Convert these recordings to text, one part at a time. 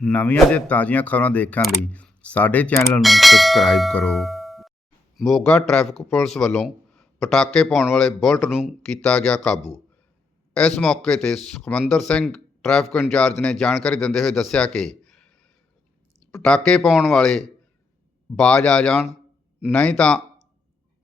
ਨਵੀਆਂ ਤੇ ਤਾਜ਼ੀਆਂ ਖਬਰਾਂ ਦੇਖਣ ਲਈ ਸਾਡੇ ਚੈਨਲ ਨੂੰ ਸਬਸਕ੍ਰਾਈਬ ਕਰੋ। ਮੋਗਾ ਟ੍ਰੈਫਿਕ ਪੁਲਿਸ ਵੱਲੋਂ ਪਟਾਕੇ ਪਾਉਣ ਵਾਲੇ ਬੁਲਟ ਨੂੰ ਕੀਤਾ ਗਿਆ ਕਾਬੂ। ਇਸ ਮੌਕੇ ਤੇ ਸੁਖਮੰਦਰ ਸਿੰਘ, ਟ੍ਰੈਫਿਕ ਇੰਚਾਰਜ ਨੇ ਜਾਣਕਾਰੀ ਦਿੰਦੇ ਹੋਏ ਦੱਸਿਆ ਕਿ ਪਟਾਕੇ ਪਾਉਣ ਵਾਲੇ ਬਾਜ ਆ ਜਾਣ, ਨਹੀਂ ਤਾਂ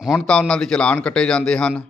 ਹੁਣ ਤਾਂ ਉਹਨਾਂ ਦੇ ਚਲਾਨ ਕੱਟੇ ਜਾਂਦੇ ਹਨ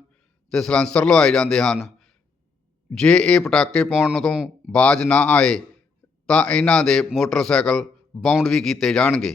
ਤੇ ਸਲੈਂਸਰ ਲਵਾਏ ਜਾਂਦੇ ਹਨ। ਜੇ ਇਹ ਪਟਾਕੇ ਪਾਉਣ ਤੋਂ ਬਾਜ ਨਾ ਆਏ ਤਾਂ ਇਹਨਾਂ ਦੇ ਮੋਟਰਸਾਈਕਲ ਬਾਉਂਡ ਵੀ ਕੀਤੇ ਜਾਣਗੇ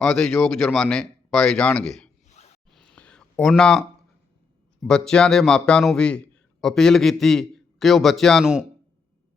ਅਤੇ ਯੋਗ ਜੁਰਮਾਨੇ ਪਾਏ ਜਾਣਗੇ। ਉਹਨਾਂ ਬੱਚਿਆਂ ਦੇ ਮਾਪਿਆਂ ਨੂੰ ਵੀ ਅਪੀਲ ਕੀਤੀ ਕਿ ਉਹ ਬੱਚਿਆਂ ਨੂੰ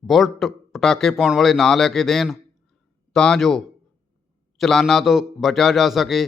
ਬੁਲਟ ਪਟਾਕੇ ਪਾਉਣ ਵਾਲੇ ਨਾ ਲੈ ਕੇ ਦੇਣ ਤਾਂ ਜੋ ਚਲਾਨਾਂ ਤੋਂ ਬਚਿਆ ਜਾ ਸਕੇ।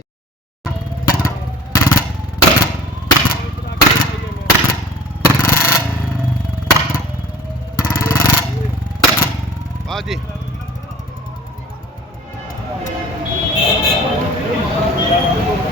ਹਾਂਜੀ।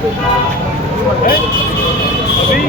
है अभी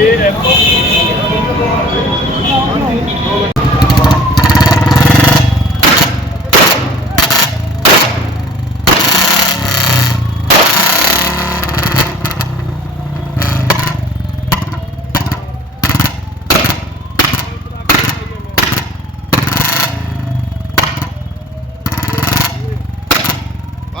ये एप्पल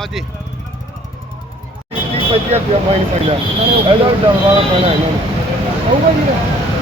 Hadi. 35 ਰੁਪਏ ਮਾਈਨ ਪੈਂਦਾ ਇਹਦਾ ਵੀ ਡਰਵਾਣਾ ਪੈਣਾ ਇਹਨਾਂ ਨੂੰ ਆਊਗਾ ਜੀ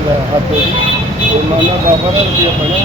ਲੈ ਹੱਥ ਹੋ ਗਈ ਉਹਨਾਂ ਦਾ ਬਾਬਾ ਦਾ ਰੁਪਏ ਪੈਣਾ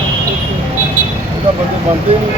ਇਹਦਾ ਬੰਦੇ ਬੰਦੇ ਨਹੀਂ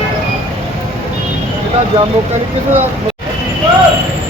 ਇਹਦਾ ਜਾਮੋਕਾ ਨਹੀਂ ਕਿਸੇ ਦਾ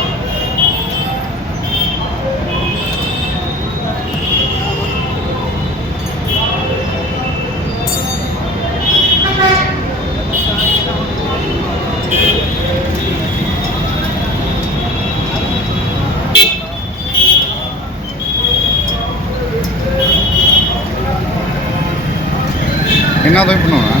ਇਹਨਾਂ ਤੋਂ ਹੀ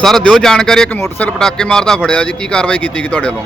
ਸਰ, ਦਿਓ ਜਾਣਕਾਰੀ, ਇੱਕ ਮੋਟਰਸਾਈਕਲ ਪਟਾਕੇ ਮਾਰਦਾ ਫੜਿਆ ਜੀ। ਕੀ ਕਾਰਵਾਈ ਕੀਤੀ ਗਈ ਤੁਹਾਡੇ ਵੱਲੋਂ?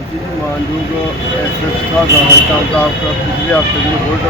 ਅਸੀਂ ਜੀ ਮਾਨਯੋਗ ਐਸਐਸ ਸਾਹਿਬ ਦਾ ਕੰਮ ਦਾ ਪਿਛਲੇ ਹਫ਼ਤੇ ਨੂੰ ਹੋਲਡ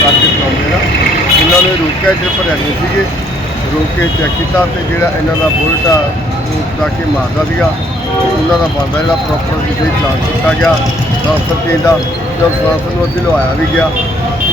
ਕਰਕੇ ਚਲਾਉਂਦੇ ਨਾ ਇਹਨਾਂ ਨੇ ਰੋਕਿਆ ਜੇ ਭਰਿਆਣੇ ਸੀਗੇ, ਰੋਕ ਕੇ ਚੈੱਕ ਕੀਤਾ ਤੇ ਜਿਹੜਾ ਇਹਨਾਂ ਦਾ ਬੁਲਟ ਆ, ਉਹ ਪਟਾਕੇ ਮਾਰਦਾ ਸੀਗਾ। ਉਹਨਾਂ ਦਾ ਬੰਦਾ ਜਿਹੜਾ ਪ੍ਰੋਪਰ ਸਹੀ ਚਲਾਨ ਕੀਤਾ ਗਿਆ ਟ੍ਰਾਂਸਫਰ ਚੇਂਜ ਦਾ, ਜਦ ਟ੍ਰਾਂਸਫਰ ਨੂੰ ਅਸੀਂ ਲਵਾਇਆ ਵੀ ਗਿਆ।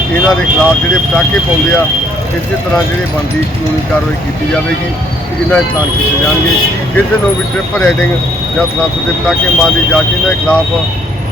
ਇਹਨਾਂ ਦੇ ਖਿਲਾਫ ਜਿਹੜੇ ਪਟਾਕੇ ਪਾਉਂਦੇ ਆ ਇਸੇ ਤਰ੍ਹਾਂ ਜਿਹੜੇ ਬਣਦੀ ਕਾਨੂੰਨੀ ਕਾਰਵਾਈ ਕੀਤੀ ਜਾਵੇਗੀ ਇਹਨਾਂ ਦੇ ਚਲਾਨ ਕੀਤੇ ਜਾਣਗੇ। ਕਿਸੇ ਨੂੰ ਵੀ ਟ੍ਰਿਪ ਰਾਈਡਿੰਗ ਜਾਂ ਟ੍ਰਾਂਸਫਰ ਦੇ ਪਟਾਕੇ ਮਾਰਨ ਦੀ ਜਾਂਚ ਇਹਨਾਂ ਦੇ ਖਿਲਾਫ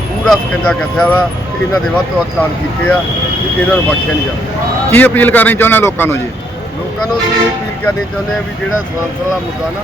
ਪੂਰਾ ਸਕੰਜਾ ਕੱਸਿਆ ਵਾ ਇਹਨਾਂ ਦੇ ਵੱਧ ਤੋਂ ਵੱਧ ਚਲਾਨ ਕੀਤੇ ਆ ਤੇ ਇਹਨਾਂ ਨੂੰ ਬਖਸ਼ਿਆ ਨਹੀਂ ਜਾਵੇ ਕੀ ਅਪੀਲ ਕਰਨੀ ਚਾਹੁੰਦੇ ਲੋਕਾਂ ਨੂੰ ਜੀ? ਲੋਕਾਂ ਨੂੰ ਅਸੀਂ ਅਪੀਲ ਕਰਨੀ ਚਾਹੁੰਦੇ ਆ ਵੀ ਜਿਹੜਾ ਸਵਾਂਸਰ ਵਾਲਾ ਮੁੱਦਾ ਨਾ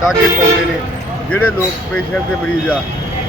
ਟਾਕੇ ਪਾਉਂਦੇ ਨੇ ਜਿਹੜੇ ਲੋਕ ਪੇਸ਼ੈਂਟ ਦੇ ਮਰੀਜ਼ ਆ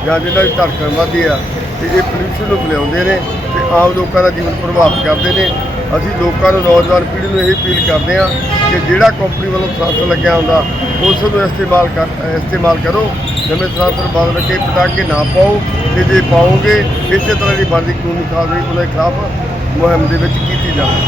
ਜਾਂ ਜਿਹਨਾਂ ਦੀ ਧੜਕਣ ਵੱਧਦੀ ਆ ਤੇ ਇਹ ਪੋਲਿਊਸ਼ਨ ਨੂੰ ਫੈਲਾਉਂਦੇ ਨੇ ਤੇ ਆਮ ਲੋਕਾਂ ਦਾ ਜੀਵਨ ਪ੍ਰਭਾਵਿਤ ਕਰਦੇ ਨੇ। ਅਸੀਂ ਲੋਕਾਂ ਨੂੰ, ਨੌਜਵਾਨ ਪੀੜ੍ਹੀ ਨੂੰ ਇਹ ਅਪੀਲ ਕਰਦੇ ਹਾਂ ਕਿ ਜਿਹੜਾ ਕੰਪਨੀ ਵੱਲੋਂ ਸਵਾਂਸਰ ਲੱਗਿਆ ਹੁੰਦਾ, ਉਸ ਨੂੰ ਇਸਤੇਮਾਲ ਕਰ, ਇਸਤੇਮਾਲ ਕਰੋ। ਜਿਵੇਂ ਸਵਾਂਸਰ ਬਦਲ ਕੇ ਪਟਾਕੇ ਨਾ ਪਾਓ ਤੇ ਜੇ ਪਾਓਗੇ, ਇਸੇ ਤਰ੍ਹਾਂ ਦੀ ਬਣਦੀ ਕਾਨੂੰਨੀ ਕਾਰਵਾਈ ਉਹਨਾਂ ਦੇ ਖਿਲਾਫ ਮੁਹਿੰਮ ਦੇ ਵਿੱਚ ਕੀਤੀ ਜਾਵੇ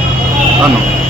ਧੰਨਵਾਦ।